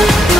Thank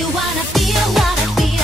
you wanna feel what I feel.